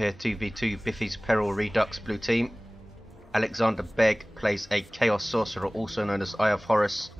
here 2v2 Biffy's Peril Redux blue team. Alexander Begg plays a Chaos Sorcerer also known as Eye of Horus.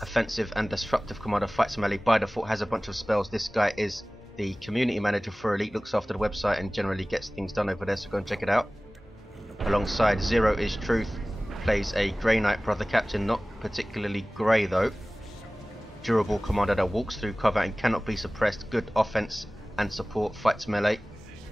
Offensive and Disruptive Commander fights melee by default has a bunch of spells. This guy is the community manager for Elite, looks after the website and generally gets things done over there so go and check it out. Alongside Zero is Truth plays a Grey Knight Brother Captain, not particularly grey though. Durable commander that walks through cover and cannot be suppressed, good offense and support, fights melee.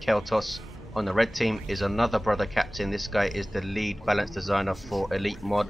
Caeltos on the red team is another brother captain. This guy is the lead balance designer for Elite Mod.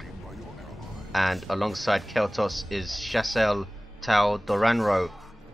And alongside Caeltos is Shas'el T'au Doran'ro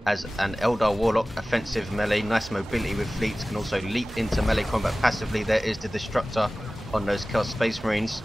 as an Eldar Warlock, offensive melee, nice mobility with fleets, can also leap into melee combat passively. There is the Destructor on those Kel Space Marines.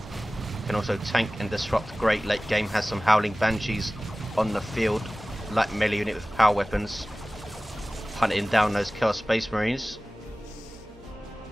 Can also tank and disrupt great late game, has some Howling Banshees on the field, light melee unit with power weapons, hunting down those Kel Space Marines.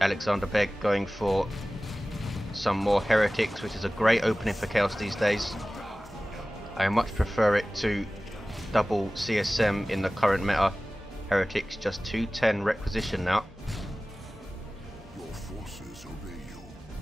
Alexander Begg going for some more heretics, which is a great opening for Chaos these days. I much prefer it to double CSM in the current meta. Heretics just 210 requisition now.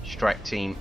Strike team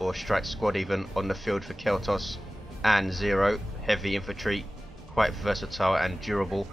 or strike squad even on the field for Caeltos and Zero. Heavy infantry, quite versatile and durable.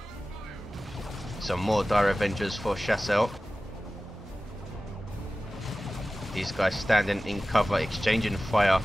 Some more Dire Avengers for Shas'el. These guys standing in cover, exchanging fire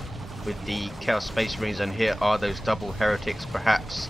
with the Chaos Space Marines, and here are those double heretics, perhaps.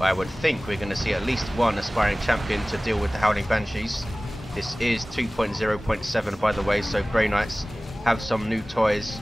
I would think we're going to see at least one aspiring champion to deal with the Howling Banshees. This is 2.0.7 by the way, so Grey Knights have some new toys.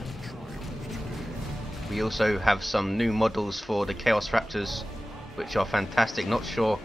We also have some new models for the Chaos Raptors, which are fantastic. Not sure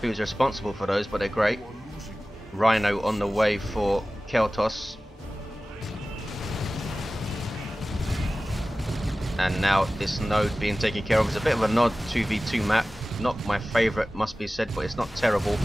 who's responsible for those, but they're great. Rhino on the way for Caeltos. And now this node being taken care of. It's a bit of a nod 2v2 map. Not my favourite, must be said, but it's not terrible.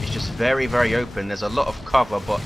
It's just very, very open. There's a lot of cover, but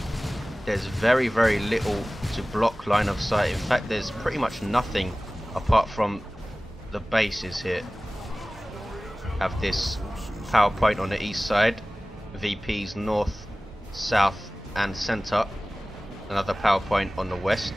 there's very, very little to block line of sight. In fact, there's pretty much nothing apart from the bases here. Have this power point on the east side, VPs north, south and centre. Another power point on the west.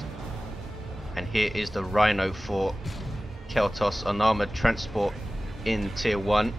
And here is the Rhino for Caeltos, an armoured transport in tier 1.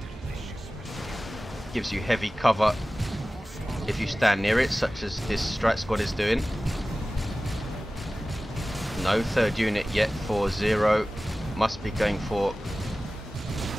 Gives you heavy cover if you stand near it, such as this strike squad is doing. No third unit yet for Zero. Must be going for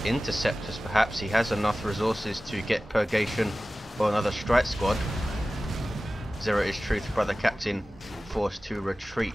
interceptors perhaps. He has enough resources to get purgation for another strike squad. Zero is truth, brother captain forced to retreat.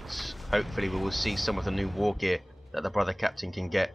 Hopefully we will see some of the new war gear that the brother captain can get.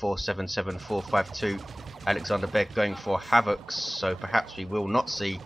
477, 452. Alexander Begg going for Havocs, so perhaps we will not see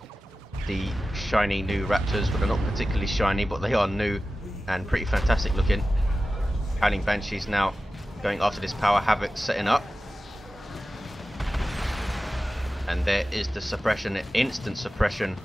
the shiny new Raptors, but they're not particularly shiny, but they are new and pretty fantastic looking. Howling Banshees now going after this power Havoc setting up. And there is the suppression, instant suppression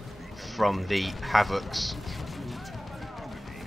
from the Havocs.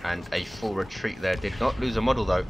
And a full retreat there. Did not lose a model though.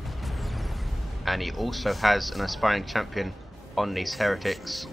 And he also has an aspiring champion on these heretics.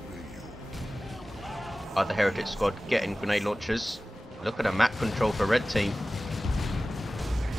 Other heretic squad getting grenade launchers. Look at the map control for red team.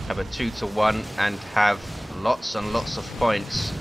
Have a 2 to 1 and have lots and lots of points.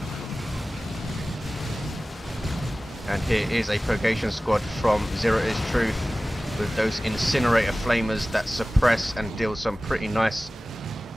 And here is a purgation squad from Zero is Truth with those incinerator flamers that suppress and deal some pretty nice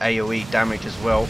AoE damage as well.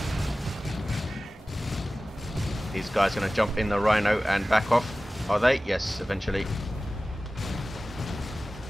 These guys are going to jump in the Rhino and back off. Are they? Yes, eventually.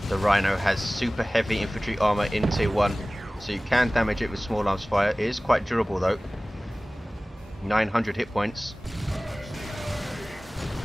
The Rhino has super heavy infantry armor in tier 1, so you can damage it with small arms fire. It is quite durable though. 900 hit points.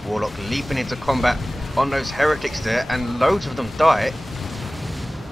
Warlock leaping into combat on those heretics there, and loads of them die.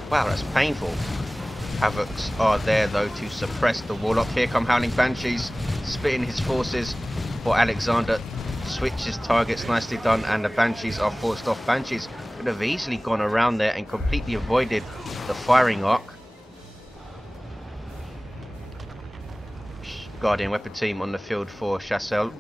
Wow, that's painful. Havocs are there though to suppress the Warlock. Here come Howling Banshees, splitting his forces for Alexander. Switches targets, nicely done, and the Banshees are forced off. Banshees could have easily gone around there and completely avoided the firing arc. Guardian weapon team on the field for Shas'el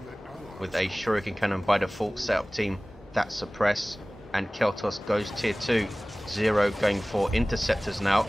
with a Shuriken cannon by default setup team that suppress and Caeltos goes tier 2 Zero going for interceptors now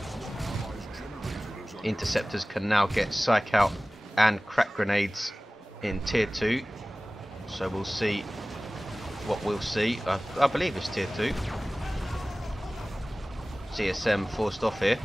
Interceptors can now get Psyk-out and crack grenades in tier 2. So we'll see what we'll see. I, I believe it's tier 2. CSM forced off here.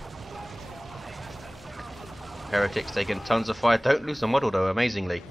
Heretics taking tons of fire. Don't lose the model though, amazingly.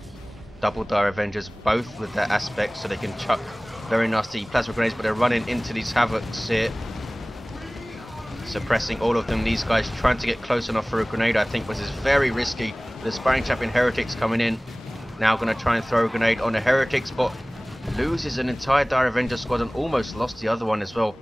Double Dire Avengers, both with their aspects, so they can chuck very nasty plasma grenades, but they're running into these Havocs here. Suppressing all of them. These guys trying to get close enough for a grenade, I think, was is very risky. The aspiring champion Heretics coming in. Now going to try and throw a grenade on the Heretics, but loses an entire Dire Avenger squad and almost lost the other one as well.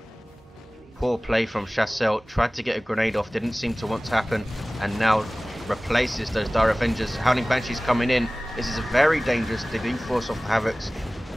Poor play from Shas'el. Tried to get a grenade off, didn't seem to want to happen, and now replaces those Dire Avengers. Howling Banshees coming in. This is a very dangerous. They force off the Havocs,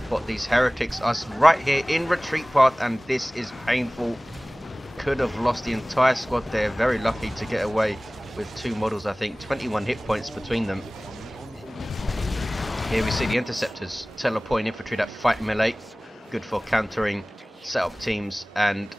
but these Heretics are right here in retreat path, and this is painful. Could have lost the entire squad there. Very lucky to get away with two models, I think. 21 hit points between them. Here we see the Interceptors teleporting infantry that fight melee. Good for countering setup teams and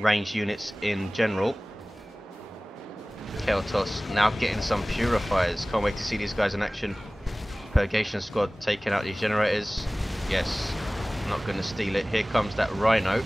range units in general. Caeltos now getting some purifiers. Can't wait to see these guys in action. Purgation squad taking out these generators. Yes, not going to steal it. Here comes that Rhino.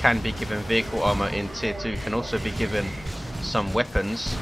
Can be given vehicle armor in tier 2. Can also be given some weapons.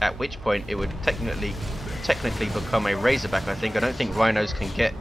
At which point it would technically technically become a Razorback I think. I don't think Rhinos can get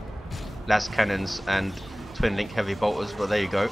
las cannons and twin link heavy bolters but there you go.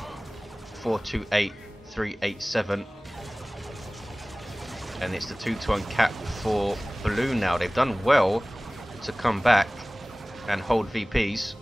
428387 and it's the 2 to 1 cap for Blue now. They've done well to come back and hold VPs.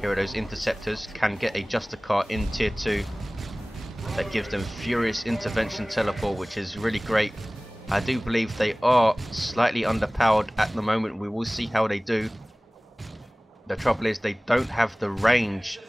Here are those interceptors, can get a Justicar in tier 2 that gives them Furious Intervention Teleport which is really great. I do believe they are slightly underpowered at the moment, we will see how they do. The trouble is they don't have the range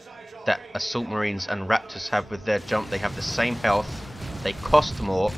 that Assault Marines and Raptors have with their jump, they have the same health, they cost more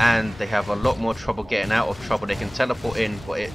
and they have a lot more trouble getting out of trouble. They can teleport in, but it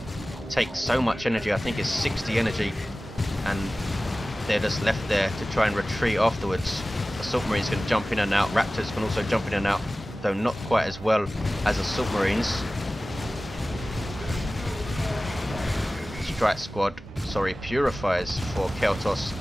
takes so much energy. I think it's 60 energy, and they're just left there to try and retreat afterwards. Assault Marines can jump in and out. Raptors can also jump in and out, though not quite as well as Assault Marines. Strike Squad, sorry, Purifiers for Caeltos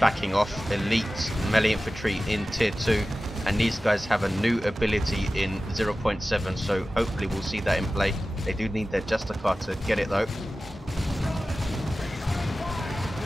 backing off. Elite melee infantry in tier 2 and these guys have a new ability in 0.7 so hopefully we'll see that in play. They do need their Justicar to get it though.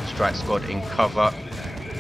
Strike squad in cover.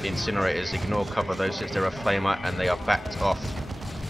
Incinerators ignore cover though since they're a flamer and they are backed off.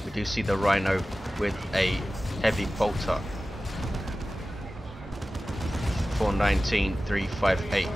We do see the rhino with a heavy bolter. 419 358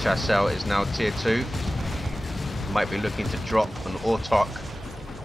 Shas'el is now tier 2 might be looking to drop an Autarch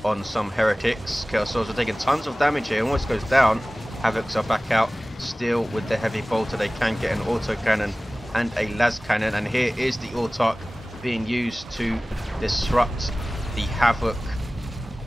on some heretics. Chaos Swords are taking tons of damage here, almost goes down. Havocs are back out, still with the heavy bolter. They can get an auto cannon and a las cannon, and here is the Autarch being used to disrupt the Havoc.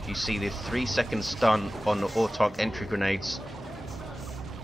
You see the three second stun on the Autarch entry grenades.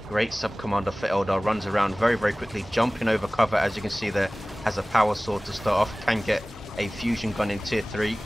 Great sub commander for Eldar runs around very very quickly, jumping over cover as you can see there. Has a power sword to start off, can get a fusion gun in tier 3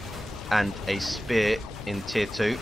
and a spear in tier 2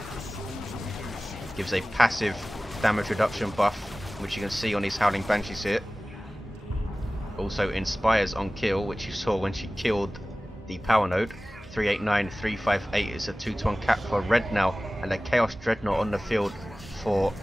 gives a passive damage reduction buff which you can see on his howling banshees here also inspires on kill which you saw when she killed the power node. 389 358 is a 2 to 1 cap for red now and a chaos dreadnought on the field for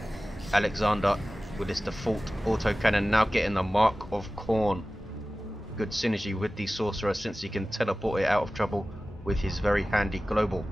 alexander with his default auto cannon now getting the mark of Khorne good synergy with the sorcerer since he can teleport it out of trouble with his very handy global.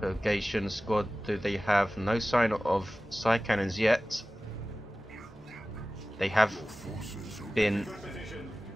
Purgation squad, do they have no sign of Psy Cannons yet? They have been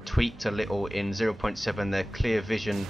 tweaked a little in 0.7. Their clear vision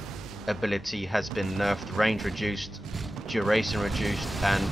ability has been nerfed, range reduced, duration reduced, and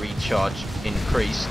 recharge increased.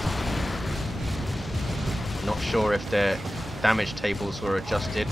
Not sure if they're damage tables were adjusted.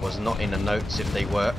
Was not in the notes if they were.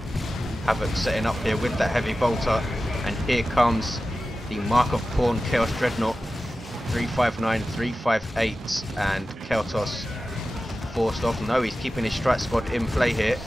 Havoc setting up here with that heavy bolter. And here comes the Mark of Khorne Chaos Dreadnought. 359, 358 and Caeltos forced off. No, he's keeping his strat squad in play here.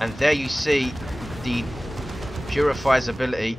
And there you see the Purifier's ability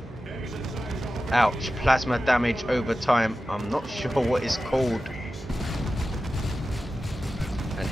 Ouch, plasma damage over time. I'm not sure what it's called.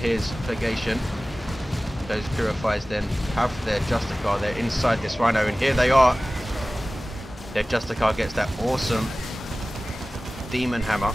Here's Purgation. Those Purifiers then have their Justicar. They're inside this Rhino and here they are. Their Justicar gets that awesome Demon Hammer.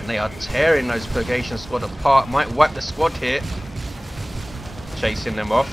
And they are tearing those Purgation squad apart. Might wipe the squad here. Chasing them off.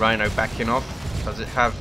Rhino backing off. Does it have...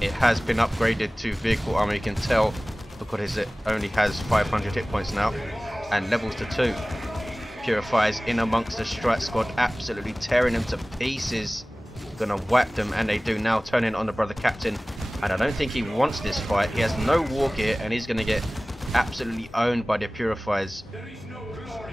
It has been upgraded to vehicle armor. You can tell because it only has 500 hit points now. And levels to 2. Purifiers in amongst the strike squad. Absolutely tearing them to pieces. Gonna whack them and they do now. Turning on the brother captain. And I don't think he wants this fight. He has no war gear and he's gonna get absolutely owned by the Purifiers.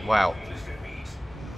Wow.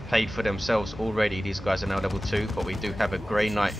Paid for themselves already. These guys are now level 2, but we do have a Grey Knight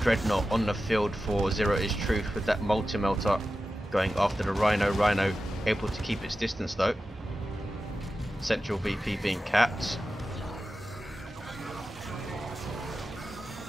Dreadnought on the field for Zero is Truth with that multi-melter going after the Rhino. Rhino able to keep its distance though. Central VP being capped.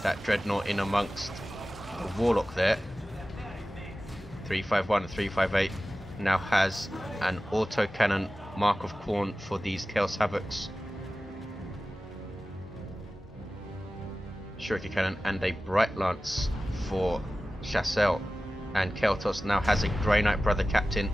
That Dreadnought in amongst the Warlock there. 351 and 358 now has an autocannon Mark of Khorne for these Chaos Havocs. Shuriken Cannon and a Bright Lance for Shas'el. And Caeltos now has a Grey Knight Brother Captain.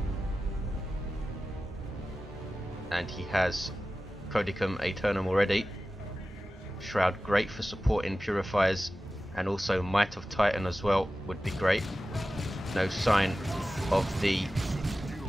And he has Codicum Aeternum already. Shroud great for supporting Purifiers and also Might of Titan as well would be great. No sign of the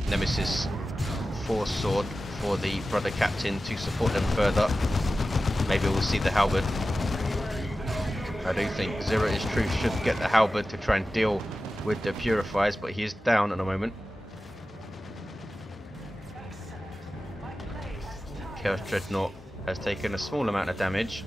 Nemesis Force Sword for the Brother Captain to support them further. Maybe we'll see the Halberd. I do think Zero is Truth should get the Halberd to try and deal with the Purifiers, but he is down at the moment. Chaos Dreadnought has taken a small amount of damage.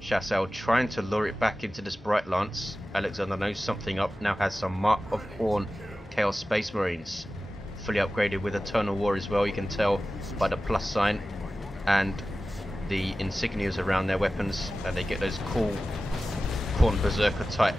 Shas'el trying to lure it back into this Bright Lance. Alexander knows something up, now has some Mark of Khorne Chaos Space Marines fully upgraded with Eternal War as well, you can tell by the plus sign and the insignias around their weapons and they get those cool Khorne Berserker type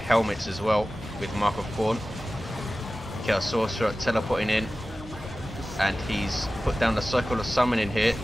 helmets as well with Mark of Khorne. Chaos Sorcerer teleporting in and he's put down the Circle of Summoning here.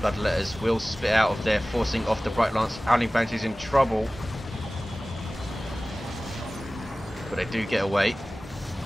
Bloodletters will spit out of there, forcing off the Bright Lance. Howling Banshee's in trouble. But they do get away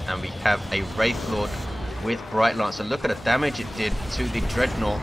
and we have a Wraith Lord with Bright Lance. And look at the damage it did to the Dreadnought.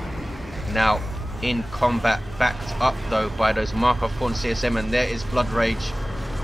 Now in combat, backed up though by those Mark of Khorne CSM, and there is Blood Rage.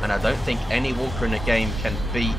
And I don't think any Walker in the game can beat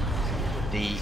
the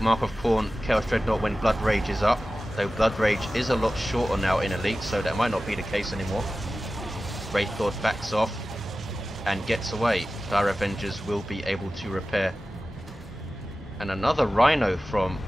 Mark of Khorne Chaos Dreadnought when Blood Rage is up. Though Blood Rage is a lot shorter now in Elite, so that might not be the case anymore. Wraith Lord backs off and gets away. Dire Avengers will be able to repair and another Rhino from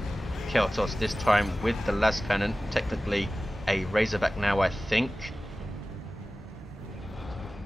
Caeltos, this time with the las cannon, technically a Razorback now I think.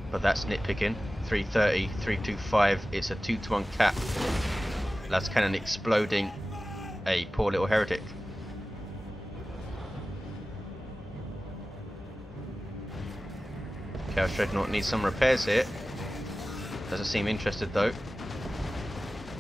But that's nitpicking. 330, 325, it's a 2 to 1 cap. Las cannon exploding a poor little heretic. Chaos Dreadnought needs some repairs here. Doesn't seem interested though.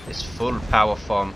This full power farm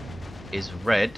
is red.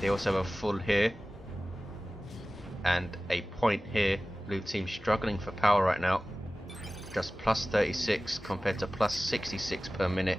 They also have a full here. And a point here. Blue team struggling for power right now. Just plus 36 compared to plus 66 per minute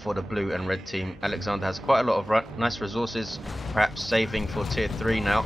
for the blue and red team. Alexander has quite a lot of nice resources, perhaps saving for tier 3 now.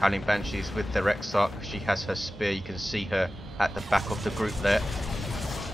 Howling Banshees with the Rexarch. She has her spear. You can see her at the back of the group there.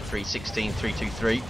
316, 323.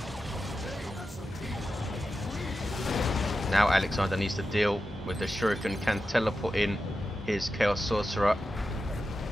Now Alexander needs to deal with the Shuriken, can teleport in his Chaos Sorcerer,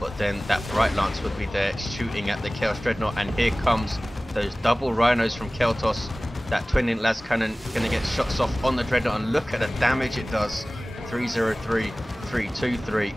but then that Bright Lance would be there shooting at the Chaos Dreadnought, and here comes those double Rhinos from Caeltos. That twin in las cannon gonna get shots off on the Dreadnought, and look at the damage it does. 303, 323.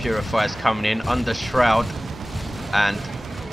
Purifiers coming in under Shroud, and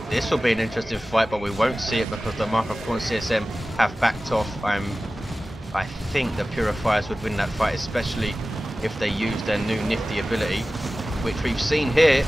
this will be an interesting fight, but we won't see it because the Mark of Khorne CSM have backed off. I'm, I think the Purifiers would win that fight, especially if they use their new nifty ability, which we've seen here.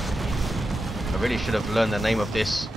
I really should have learned the name of this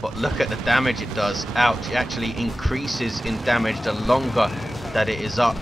But look at the damage it does. Ouch, it actually increases in damage the longer that it is up.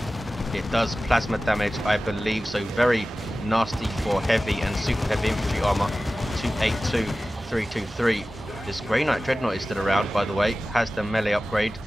It does plasma damage, I believe, so very nasty for heavy and super heavy infantry armor. 282, 323. This Grey Knight Dreadnought is still around, by the way. Has the melee upgrade,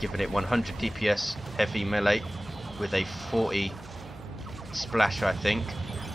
giving it 100 DPS heavy melee with a 40 splash, I think.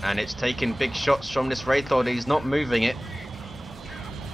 And it's taking big shots from this Wraith Lord. He's not moving it.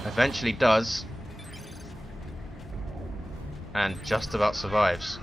Eventually does. And just about survives.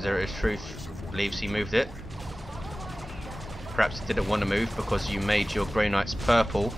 Zero is Truth believes he moved it. Perhaps he didn't want to move because you made your Grey Knights purple.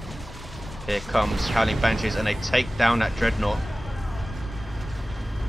Here comes Howling Banshees and they take down that Dreadnought.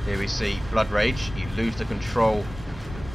Here we see Blood Rage. You lose the control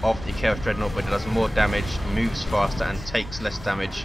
of the Chaos Dreadnought but it does more damage, moves faster and takes less damage.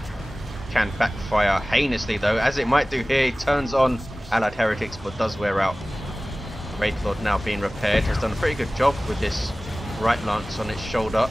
Can backfire heinously though, as it might do here, turns on Allied Heretics but does wear out. Wraith Lord now being repaired, has done a pretty good job with this Bright Lance on its shoulder.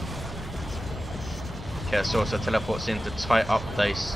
Chaos Sorcerer teleports in to tie up this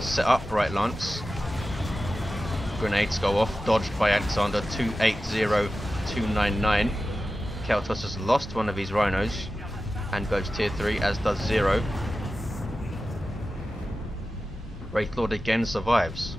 set up Bright Lance. Grenades go off, dodged by Alexander 280299. Caeltos has lost one of his rhinos and goes tier 3 as does Zero. Wraith Lord again survives.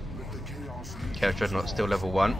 Chaos not still level 1.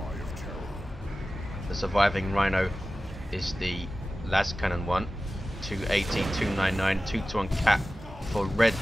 Surviving Rhino is the las cannon one. 280, 299, 2 to 1 cap for red.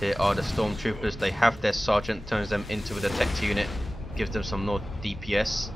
Here are the stormtroopers. They have their sergeant, turns them into a detect unit, gives them some more DPS.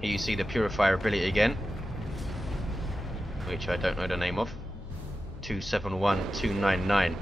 Here you see the purifier ability again, which I don't know the name of. 271299.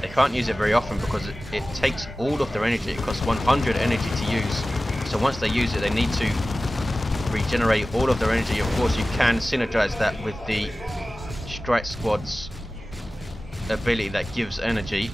They can't use it very often because it, it takes all of their energy. It costs 100 energy to use. So once they use it, they need to regenerate all of their energy. Of course, you can synergize that with the Strike Squad's ability that gives energy.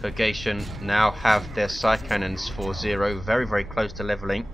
Purgation now have their Psy Cannons for zero, very very close to leveling.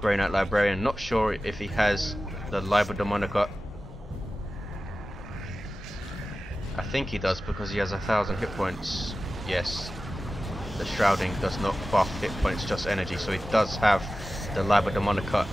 Grey Knight Librarian, not sure if he has the Liber Demonica. I think he does because he has a thousand hit points. Yes, the shrouding does not buff hit points, just energy, so he does have the Liber Demonica.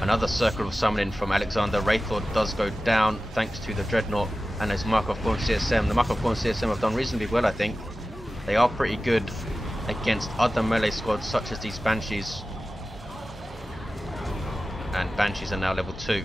Another circle of summoning from Alexander Wraith Lord does go down thanks to the Dreadnought and his Mark of Khorne CSM. The Mark of Khorne CSM have done reasonably well, I think. They are pretty good against other melee squads such as these Banshees. And Banshees are now level 2.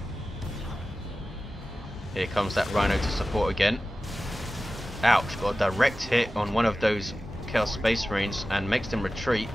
Here comes that Rhino to support again. Ouch, got a direct hit on one of those Chaos Space Marines and makes them retreat.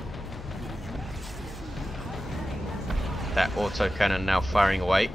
That auto cannon now firing away.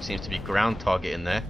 Seems to be ground target in there.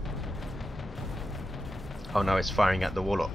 Oh no, it's firing at the Warlock.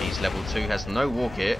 He's level 2, has no war gear.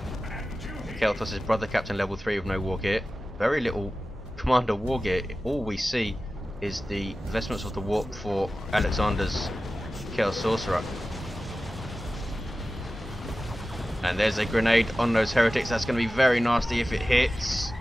Caeltos' brother captain level 3 with no war gear. Very little commander war gear. All we see is the vestments of the warp for Alexander's Chaos Sorcerer. And there's a grenade on those heretics. That's going to be very nasty if it hits.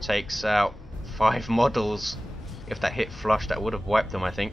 Takes out five models. If that hit flush, that would have wiped them, I think.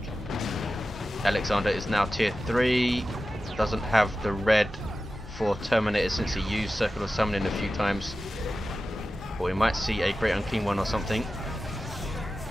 Alexander is now tier 3. Doesn't have the red for Terminator since he used Circle of Summoning a few times. But we might see a Great Unclean One or something.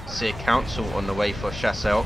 Seer Council on the way for Shas'el.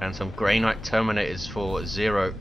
And some Grey Knight Terminators for zero.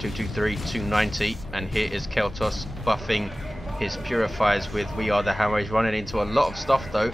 223, 290, and here is Caeltos buffing his purifiers with We Are the Hammer. He's running into a lot of stuff though.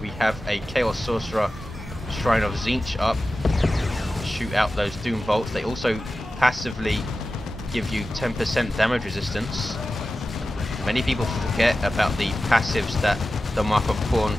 We have a Chaos Sorcerer Shrine of Tzeentch up. Shoot out those Doom Bolts. They also passively give you 10% damage resistance. Many people forget about the passives that the Mark of Khorne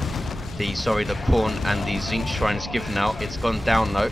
the sorry the Khorne and the Tzeentch shrines given out It's gone down though.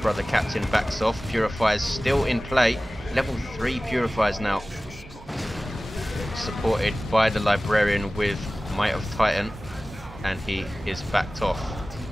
Brother Captain backs off. Purifiers still in play. Level 3 purifiers now. Supported by the Librarian with Might of Titan. And he is backed off.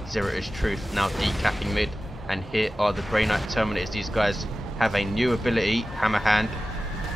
Zero is Truth now decapping mid. And here are the Grey Knight Terminators. These guys have a new ability, Hammer Hand,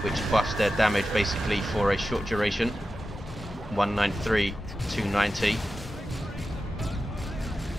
which buffs their damage basically for a short duration. 193, 290.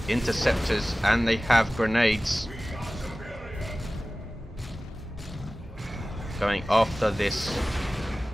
Interceptors and they have grenades going after this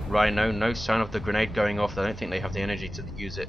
Rhino. No sign of the grenade going off. I don't think they have the energy to use it.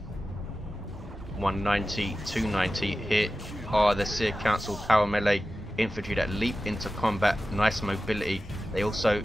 190, 290. Here are the Seer Council power melee infantry that leap into combat. Nice mobility. They also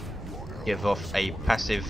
give off a passive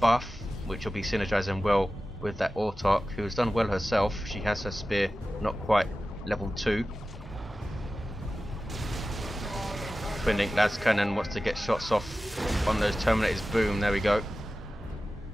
buff, which will be synergizing well with that Autarch, who has done well herself. She has her spear, not quite level 2. Twin Link Lascannon wants to get shots off on those Terminators. Boom, there we go.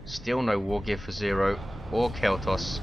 Still no War Gear for Zero or Caeltos.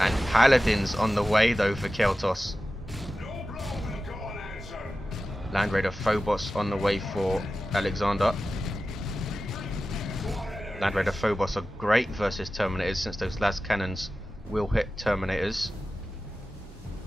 And Paladins on the way though for Caeltos. Land Raider Phobos on the way for Alexander. Land Raider Phobos are great versus Terminators since those las cannons will hit Terminators.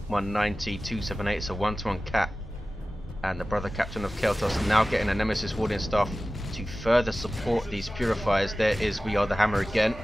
190, 278, it's a one-to-one -one cap. And the brother captain of Caeltos now getting a Nemesis Warding staff to further support these purifiers. There is We Are the Hammer again.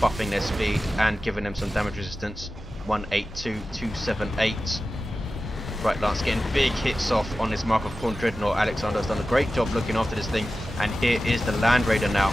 Buffing their speed and giving them some damage resistance. 182, 278. Bright Lance getting big hits off on this Mark of Khorne Dreadnought. Alexander's done a great job looking after this thing. And here is the Land Raider now.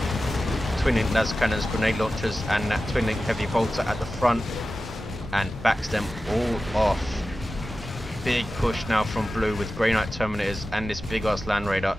Twin Link las cannons, grenade launchers, and that Twin Link heavy bolter at the front. And backs them all off. Big push now from blue with Grey Knight Terminators and this big ass Land Raider.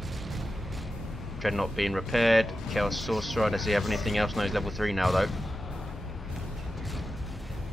Dreadnought being repaired. Chaos Sorcerer, does he have anything else? No, he's level 3 now though.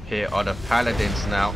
Here are the Paladins now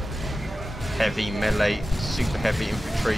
heavy melee, super heavy infantry.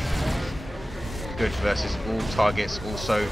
Good versus all targets. Also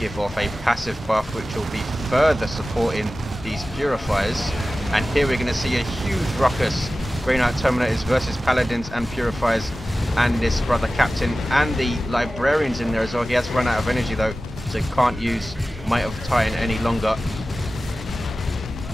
give off a passive buff which will be further supporting these purifiers. And here we're going to see a huge ruckus. Grey Knight Terminators versus Paladins and Purifiers and this brother captain and the librarians in there as well. He has run out of energy though, so can't use Might of Titan any longer.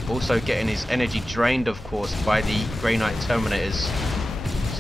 Also getting his energy drained of course by the Grey Knight Terminators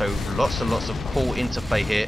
so lots and lots of cool interplay here.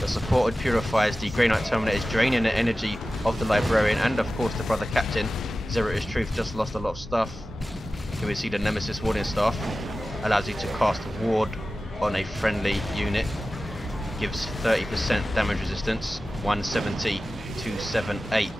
The supported purifiers, the Grey Knight Terminators draining the energy of the Librarian and of course the Brother Captain. Zero is Truth just lost a lot of stuff. Here we see the Nemesis Warding Staff. Allows you to cast Ward on a friendly unit. Gives 30% damage resistance. 170, 278.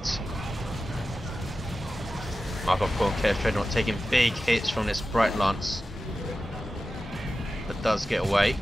Mark of Khorne Chaos Dreadnought taking big hits from this Bright Lance but does get away.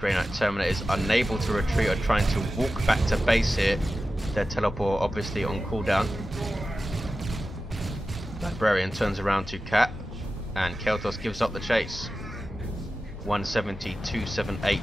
Grey Knight Terminator is unable to retreat or trying to walk back to base here. Their teleport obviously on cooldown. Librarian turns around to Cap and Caeltos gives up the chase. 170, 278.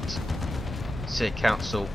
Seer Council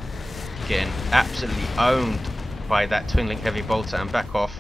getting absolutely owned by that Twin Link Heavy Bolter and back off.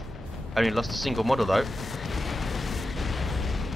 Only lost a single model though.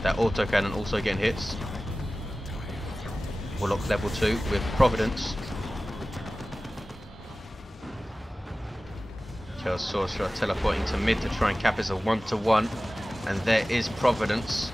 That autocannon also getting hits. Warlock level 2 with Providence. Chaos Sorcerer teleporting to mid to try and cap as a 1 to 1. And there is Providence.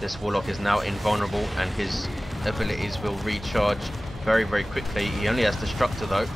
This Warlock is now invulnerable and his abilities will recharge very very quickly. He only has Destructor though.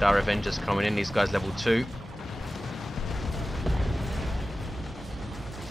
Dire Avengers coming in, these guys level 2.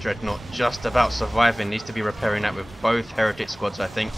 Dreadnought just about surviving. Needs to be repairing that with both Heretic squads, I think.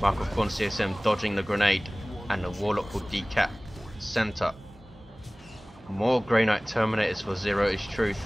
Mark of Khorne CSM dodging the grenade. And the Warlock will decap center. More Grey Knight Terminators for Zero is Truth.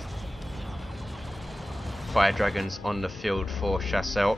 Fire Dragons on the field for Shas'el.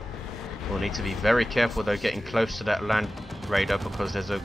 We'll need to be very careful though getting close to that Land Raider because there's a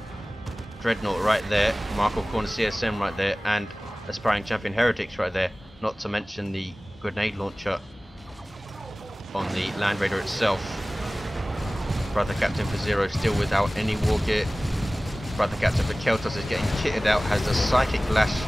Dreadnought right there, Mark of Khorne CSM right there, and Aspiring Champion Heretics right there. Not to mention the grenade launcher on the Land Raider itself. Brother Captain for Zero still without any war gear. Brother Captain for Caeltos is getting kitted out, has the Psychic Lash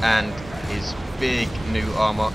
and his big new armor,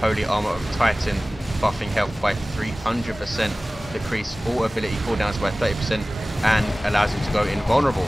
Holy Armor of Titan, buffing health by 300%, decrease all ability cooldowns by 30% and allows him to go invulnerable.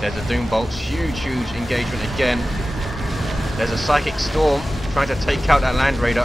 There's a Doom Bolts, huge, huge engagement again. There's a Psychic Storm trying to take out that Land Raider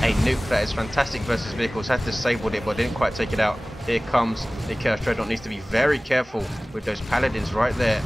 a nuke that is fantastic versus vehicles. Had disabled it, but didn't quite take it out. Here comes the Chaos Dreadnought. Needs to be very careful with those Paladins right there.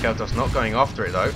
Caeltos not going after it though.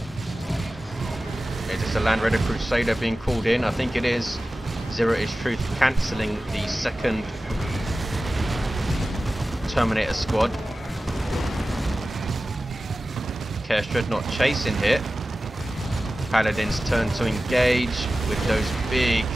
Is this a Land Raider Crusader being called in? I think it is. Zero is Truth cancelling the second Terminator squad. Chaos Dreadnought chasing here. Paladins turn to engage with those big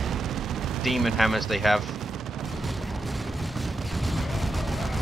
demon hammers they have.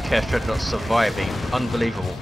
Chaos Dreadnought surviving. Unbelievable.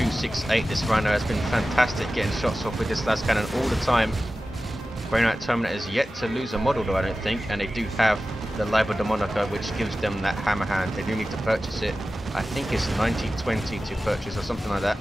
134268. This Rhino has been fantastic getting shots off with this las cannon all the time. Knight Terminator is yet to lose a model though I don't think and they do have the Liber Demonica which gives them that hammer hand. They do need to purchase it. I think it's 9020 to purchase or something like that.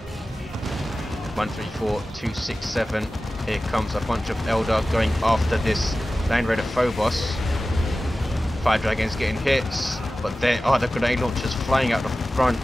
134267. Here comes a bunch of Eldar going after this Land Raider Phobos. Fire Dragons getting hits, but there are the grenade launchers flying out the front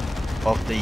of the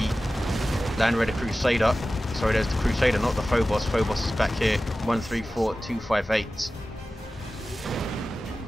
Land Raider Crusader. Sorry, there's the Crusader, not the Phobos. Phobos is back here. 134258.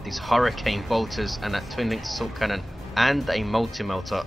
These Hurricane Bolters and that Twin Linked Assault Cannon and a Multi-Melter.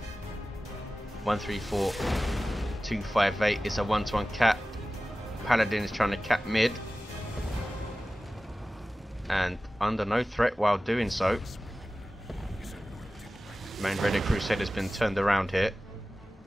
134258 is a one-to-one -one cap. Paladin is trying to cap mid. And under no threat while doing so. Main Raider Crusader's been turned around here.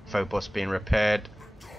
Phobos being repaired.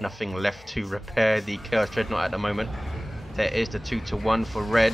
Nothing left to repair the Chaos Dreadnought at the moment. There is the 2 to 1 for red.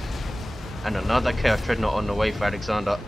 And another Chaos Dreadnought on the way for Alexander.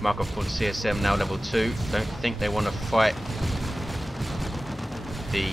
Mark of Khorne CSM now level 2. Don't think they want to fight the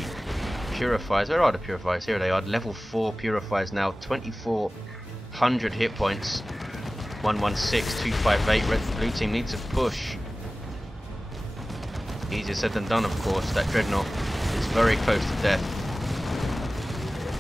Purifiers. Where are the Purifiers? Here they are. Level 4 Purifiers now. 2400 hit points. 116, 258. Red blue team needs a push. Easier said than done, of course. That Dreadnought very close to death.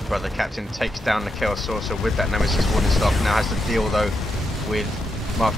Brother Captain takes down the Chaos Sorcerer with that Nemesis Warding Staff. Now has to deal, though, with Mark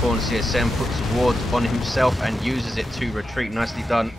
Khorne CSM. Puts Ward on himself and uses it to retreat. Nicely done.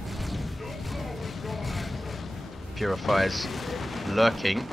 Purifiers lurking.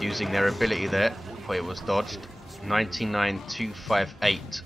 Using their ability there. Oh, it was dodged. 99258.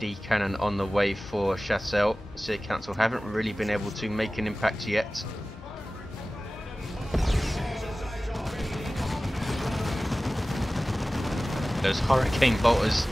D cannon on the way for Shas'el. Seer Council haven't really been able to make an impact yet. Those Hurricane Bolters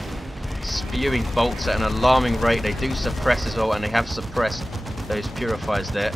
spewing bolts at an alarming rate. They do suppress as well, and they have suppressed those Purifiers there.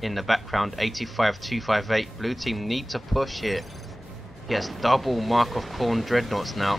In the background, 85258. Blue team need to push here. He has double Markov Corn Dreadnoughts now.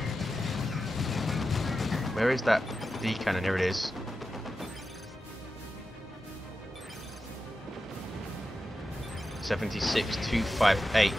Where is that D cannon? Here it is. Seventy-six two five eight.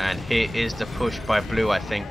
And here is the push by blue, I think.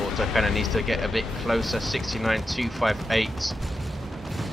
Auto cannon needs to get a bit closer. 69 258.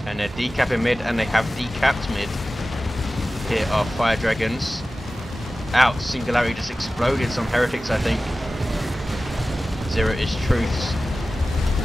And they're decapping mid, and they have decapped mid. Here are fire dragons. Out, singularity just exploded. Some heretics, I think. Zero is Truths.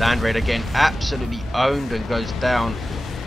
Land Raid again, absolutely owned and goes down.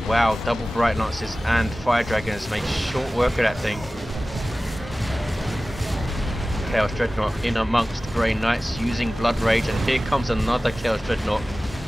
Wow, double Bright Lances and Fire Dragons make short work of that thing. Chaos Dreadnought in amongst Grey Knights using Blood Rage and here comes another Chaos Dreadnought.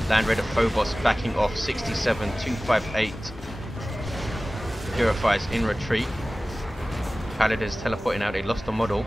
Land Raider Phobos backing off 67 258. Purifiers in retreat. Paladins teleporting out, they lost a model.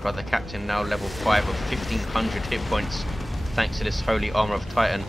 Brother Captain now level 5 of 1500 hit points thanks to this Holy Armor of Titan.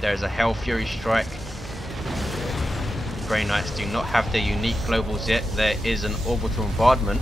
There is a Hell Fury Strike. Grey Knights do not have their unique globals yet. There is an Orbital Bombardment.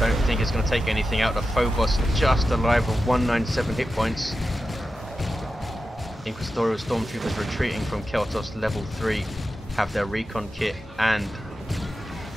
Don't think it's going to take anything out of Phobos, just alive with 197 hit points. Inquisitorial Stormtroopers retreating from Caeltos level 3 have their recon kit and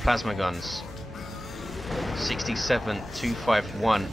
plasma guns. 67 251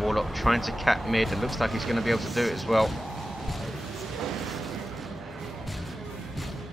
Warlock trying to cap mid. It looks like he's going to be able to do it as well.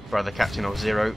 Brother captain of zero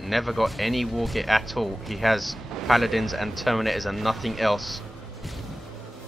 never got any war gear at all. He has paladins and terminators and nothing else.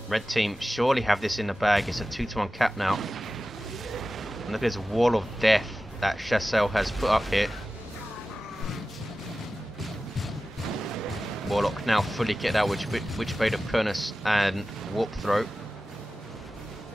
Red team surely have this in the bag. It's a 2 to 1 cap now. And look at this wall of death that Shas'el has put up here Warlock now fully kitted out which Witchblade of Kurnous and Warp Throat.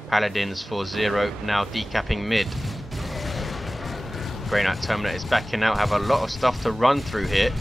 Paladins for zero, now decapping mid. Grey Knight Terminator is backing out, have a lot of stuff to run through here.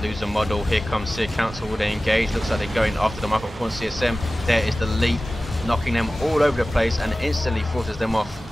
Lose a model, here comes Seer Council, will they engage? Looks like they're going after the Michael Microcorn CSM. There is the leap, knocking them all over the place and instantly forces them off.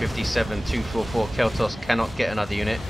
57 244 Caeltos cannot get another unit.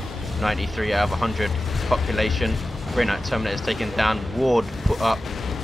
93 out of 100 population. Grey Knight Terminator is taken down. Ward put up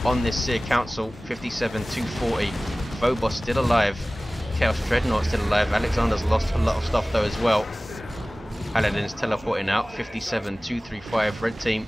on this Seer Council. 57 240 Phobos still alive. Chaos Dreadnought still alive. Alexander's lost a lot of stuff though as well. Paladin's teleporting out. 57 235 red team.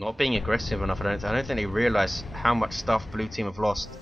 Not being aggressive enough I don't, I don't think they realise how much stuff blue team have lost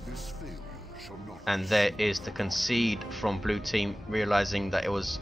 and there is the concede from blue team realizing that it was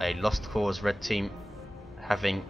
a lost cause. Red team having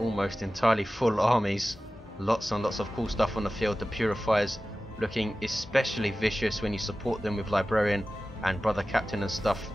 almost entirely full armies. Lots and lots of cool stuff on the field. The purifiers looking especially vicious when you support them with librarian and brother captain and stuff.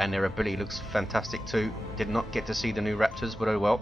And their ability looks fantastic too. Did not get to see the new raptors but oh well.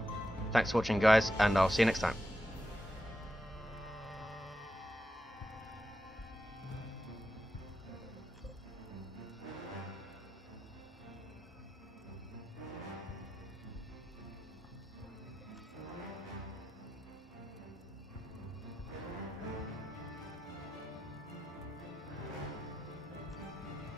Thanks for watching guys and I'll see you next time